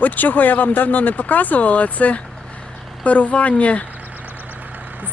От чого я вам давно не показувала, це парування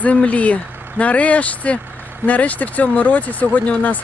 землі. Нарешті, нарешті в цьому році, сьогодні у нас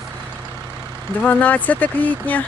12 квітня,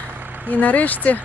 і нарешті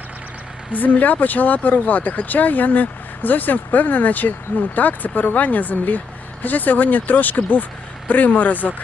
земля почала парувати. Хоча я не зовсім впевнена, чи ну так, це парування землі. Хоча сьогодні трошки був приморозок.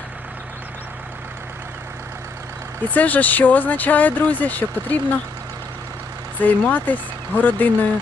І це вже що означає, друзі, що потрібно займатися городиною.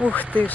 Ух ти ж.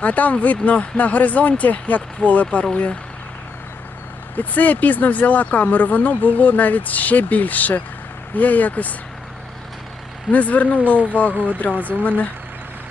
А там видно на горизонті, як поле парує. І це я пізно взяла камеру, воно було навіть ще більше. Я якось не звернула увагу одразу. У мене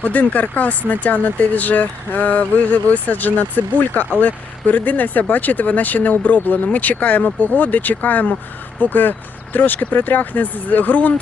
один каркас натягнутий вже е, висаджена цибулька, але передина вся, бачите, вона ще не оброблена. Ми чекаємо погоди, чекаємо, поки трошки протряхне ґрунт,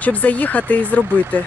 щоб заїхати і зробити.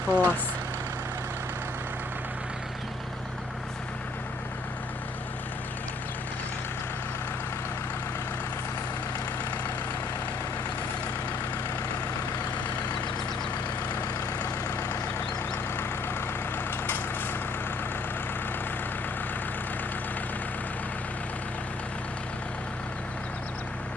Of course.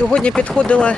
Сьогодні підходила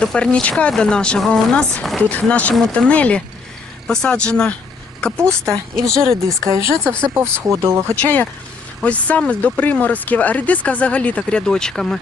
до парнічка до нашого. У нас тут в нашому тунелі посаджена капуста і вже редиска. І вже це все повсходило. Хоча я ось саме до приморозків, а редиска взагалі так рядочками.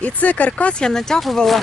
І цей каркас я натягувала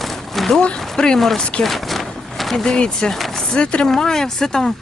до приморозків. І дивіться, все тримає, все там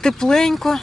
тепленько.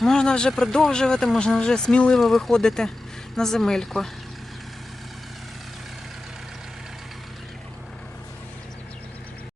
Можна вже продовжувати, можна вже сміливо виходити на земельку.